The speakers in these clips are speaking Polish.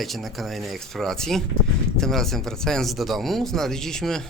Witajcie na kolejnej eksploracji. Tym razem wracając do domu, znaleźliśmy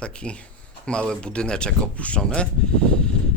taki mały budyneczek opuszczony.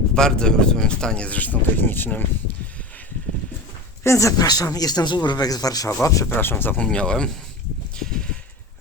W bardzo już złym stanie, zresztą technicznym. Więc zapraszam, jestem z Urwek z Warszawa, przepraszam, zapomniałem.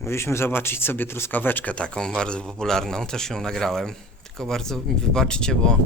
Mieliśmy zobaczyć sobie truskaweczkę taką bardzo popularną, też ją nagrałem. Tylko bardzo mi wybaczcie, bo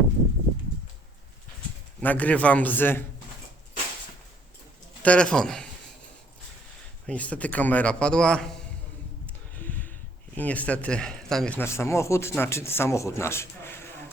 nagrywam z telefonu. Niestety kamera padła i niestety tam jest nasz samochód, znaczy samochód nasz.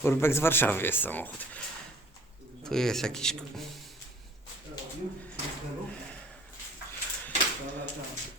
Urbek z Warszawy jest samochód. Tu jest jakiś...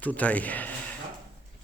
Tutaj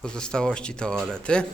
pozostałości toalety.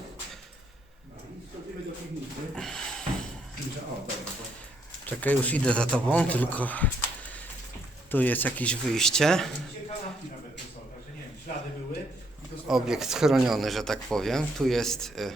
Czekaj, już idę za tobą, tylko tu jest jakieś wyjście. Obiekt chroniony, że tak powiem. Tu jest y,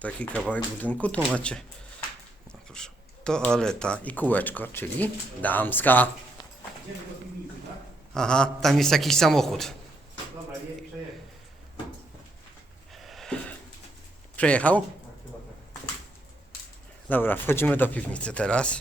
taki kawałek budynku. Tu macie, no proszę, toaleta i kółeczko, czyli damska. Aha, tam jest jakiś samochód. Przejechał? Dobra, wchodzimy do piwnicy teraz.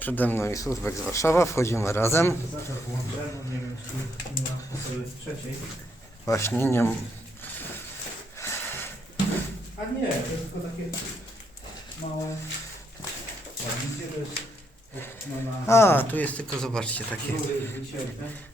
Przede mną jest Uzbek z Warszawa, wchodzimy razem. Właśnie nie. A nie, to jest tylko takie małe. Okno na A, tu jest tylko, zobaczcie, takie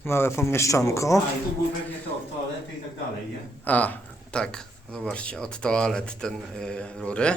małe pomieszczonko. A i tu były pewnie to, toalety i tak dalej, nie? A, tak, zobaczcie, od toalet ten y, rury.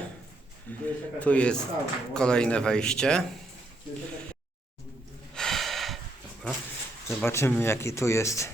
Tu jest kolejne wejście. Dobra. Zobaczymy, jaki tu jest.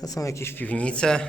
To są jakieś piwnice.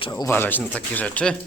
Trzeba uważać na takie rzeczy.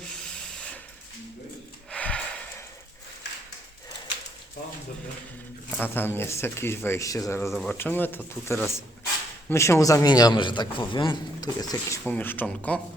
A tam jest jakieś wejście, zaraz zobaczymy. To tu teraz my się zamieniamy, że tak powiem. Tu jest jakieś pomieszczonko.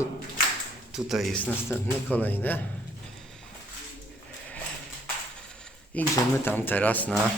Tu, tutaj jest następny, kolejny. Idziemy tam teraz na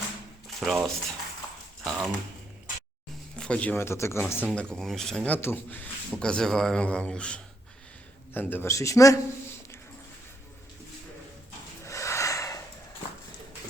wprost. Tam. Wchodzimy do tego następnego pomieszczenia. Tu pokazywałem Wam już. Tędy weszliśmy.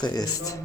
To jest.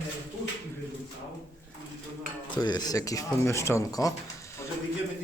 Tu jest jakieś pomieszczonko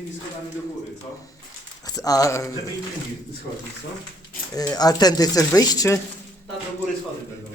tymi schodami do góry, co? Chce- A, Żeby innymi schodzić, co? y, a tędy chcesz wyjść, czy? Tam do góry schody będą.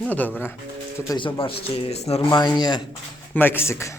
no. No dobra. Tutaj zobaczcie, jest normalnie Meksyk.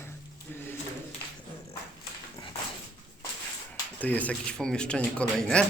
Tu jest jakieś pomieszczenie kolejne.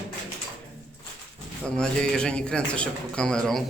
Mam nadzieję, że nie kręcę szybko kamerą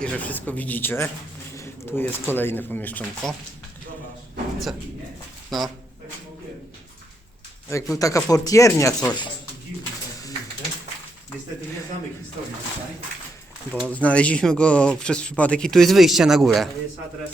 i że wszystko widzicie. Tu jest kolejne pomieszczonko. Co? No. Jak był taka portiernia coś. Niestety nie znamy historii tutaj. Bo znaleźliśmy go przez przypadek i tu jest wyjście na górę. To jest adres.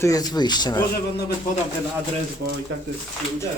Tu jest wyjście na Może wam nawet podam ten adres, bo i tak to jest Rudera.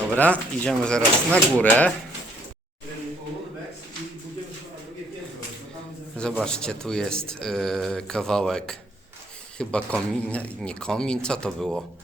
Dobra, idziemy zaraz na górę. Zobaczcie, tu jest y, kawałek chyba komin, nie komin, co to było?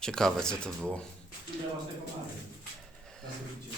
Ciekawe co to było. Ile masz te komary? Na sobie widzicie.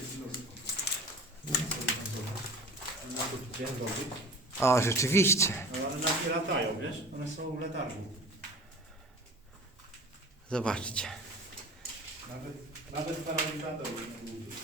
Jest mnóstwo. Na to tu dzień dobry. A, rzeczywiście. No one na nie latają, wiesz? One są w letargu. Zobaczcie. Nawet, nawet paralizator nie budzi.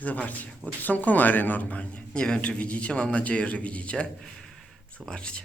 Zobaczcie, bo tu są komary normalnie. Nie wiem czy widzicie, mam nadzieję, że widzicie. Zobaczcie.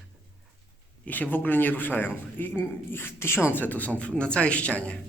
I się w ogóle nie ruszają. I, ich tysiące tu są na całej ścianie.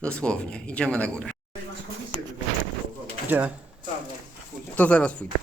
Dosłownie. Idziemy na górę. Masz komisję wyborczą, zobacz. Gdzie? Tam, no, pójdzie. To zaraz pójdę.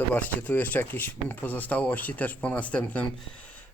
Zobaczcie, tu jeszcze jakieś pozostałości też po następnym,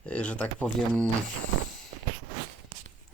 y, że tak powiem.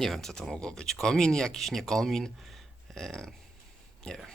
Nie wiem, co to mogło być. Komin jakiś, nie komin. E, Nie wiem.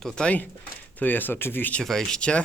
Tutaj. Tu jest oczywiście wejście.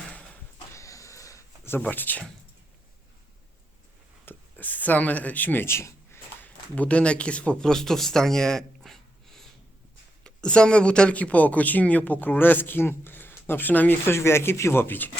Zobaczcie. Same śmieci. Budynek jest po prostu w stanie Same butelki po Okocimiu, po Królewskim. No przynajmniej ktoś wie jakie piwo pić.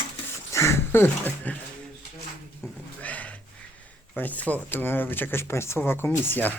Państwo, to miała być jakaś państwowa komisja.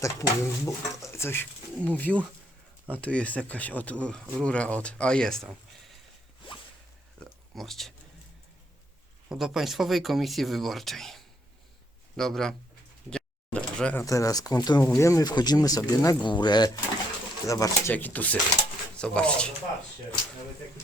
Tak powiem, bo coś mówił. A tu jest jakaś od, rura od. A jest tam. Moście. No do Państwowej Komisji Wyborczej. Dobra. Dobrze, a teraz kontynuujemy, wchodzimy sobie na górę. Zobaczcie jaki tu syf. Zobaczcie. O, zobaczcie, nawet jakieś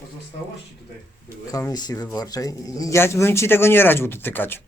pozostałości tutaj były. Komisji Wyborczej. Ja bym Ci tego nie radził dotykać.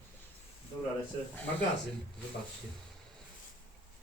Dobra, lecę. Magazyn, zobaczcie.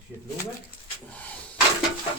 Świetlówek.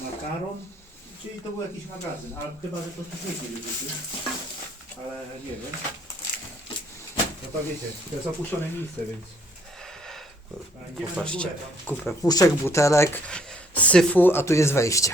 Makaron. Czyli to był jakiś magazyn, ale chyba, że to wcześniej wyrzucił. Ale nie wiem. No to wiecie, to jest opuszczone miejsce, więc... A, idziemy na Popatrzcie. górę, tam. Kupę puszek, butelek, syfu, a tu jest wejście.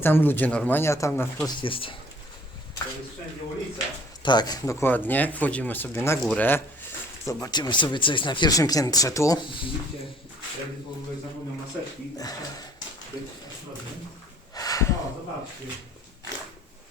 I tam ludzie normalnie, a tam na wprost jest. To jest wszędzie ulica. Tak, dokładnie. Wchodzimy sobie na górę. Zobaczymy sobie co jest na pierwszym piętrze tu. Oczywiście, jakby powrót zapomniał maseczki. O, zobaczcie.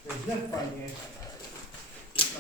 To jest źle fajnie. Jest.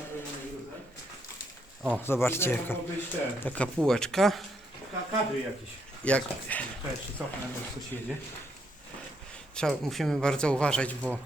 O, zobaczcie Tutaj jaka, mogą być te taka półeczka. ka- kadry jakieś. Jak, Cześć, cofnę, coś jedzie. Trzeba, musimy bardzo uważać, bo,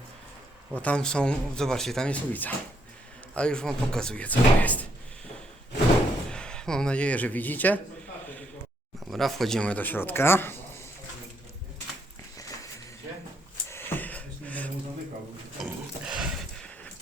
bo tam są, zobaczcie, tam jest ulica. A już Wam pokazuję co to jest. Mam nadzieję, że widzicie. Dobra, wchodzimy do środka.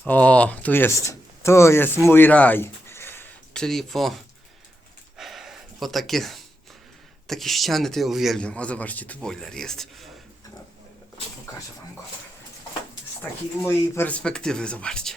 O, tu jest, to jest mój raj. Czyli po, po takie, takie ściany to ja uwielbiam. O, zobaczcie, tu boiler jest. Pokażę wam go. Z takiej mojej perspektywy, zobaczcie.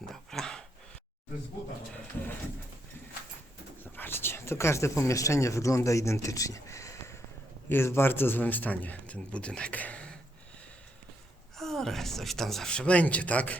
Dobra, zobaczcie. To każde pomieszczenie wygląda identycznie. Jest w bardzo złym stanie ten budynek. Ale coś tam zawsze będzie, tak?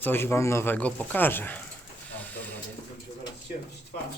Coś wam nowego pokażę. O, dobra, muszę zaraz twarz.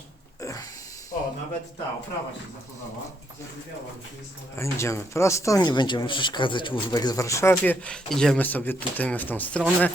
O, nawet ta oprawa się zachowała. Już jest Idziemy prosto, nie będziemy przeszkadzać łóżbek w Warszawie. Idziemy sobie tutaj w tą stronę.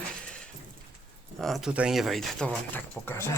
A tutaj nie wejdę, to wam tak pokażę.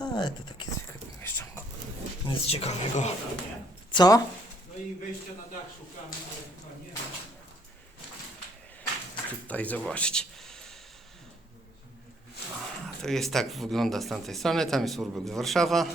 Ale to takie zwykłe pomieszczonko. Nic ciekawego. Co? No i wejścia na dach szukamy, ale chyba nie ma. Tutaj zobaczcie. A, To jest tak wygląda z tamtej strony, tam jest Urbex Warszawa.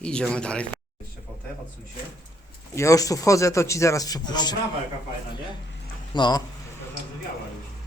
Idziemy dalej. Jeszcze fotę, odsuń się. Ja już tu wchodzę, to ci zaraz przepuszczę. oprawa jaka fajna, nie? No,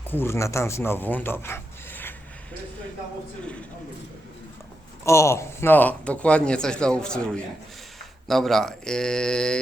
kurna, tam znowu, dobra. O, no, dokładnie coś dla łowcy ruin. Dobra,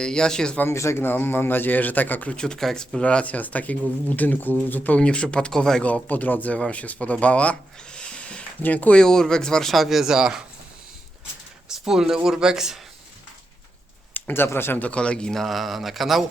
yy, ja się z wami żegnam. Mam nadzieję, że taka króciutka eksploracja z takiego budynku zupełnie przypadkowego po drodze wam się spodobała. Dziękuję Urbex Warszawie za wspólny Urbex. Zapraszam do kolegi na, na kanał.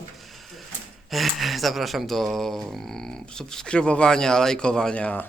Zapraszam do mm, subskrybowania, lajkowania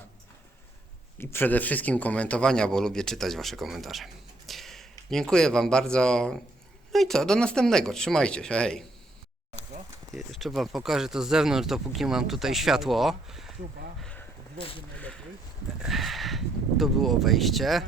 i przede wszystkim komentowania, bo lubię czytać Wasze komentarze. Dziękuję Wam bardzo. No i co, do następnego. Trzymajcie się, hej. Jeszcze Wam pokażę to z zewnątrz, dopóki mam tutaj światło. To było wejście.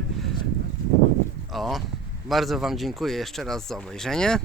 O, bardzo Wam dziękuję jeszcze raz za obejrzenie.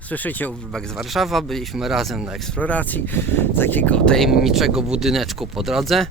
Słyszycie Urbak z Warszawa, byliśmy razem na eksploracji z takiego tajemniczego budyneczku po drodze.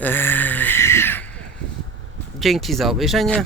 Eee, Dzięki za obejrzenie.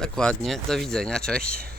Dokładnie, do widzenia, cześć.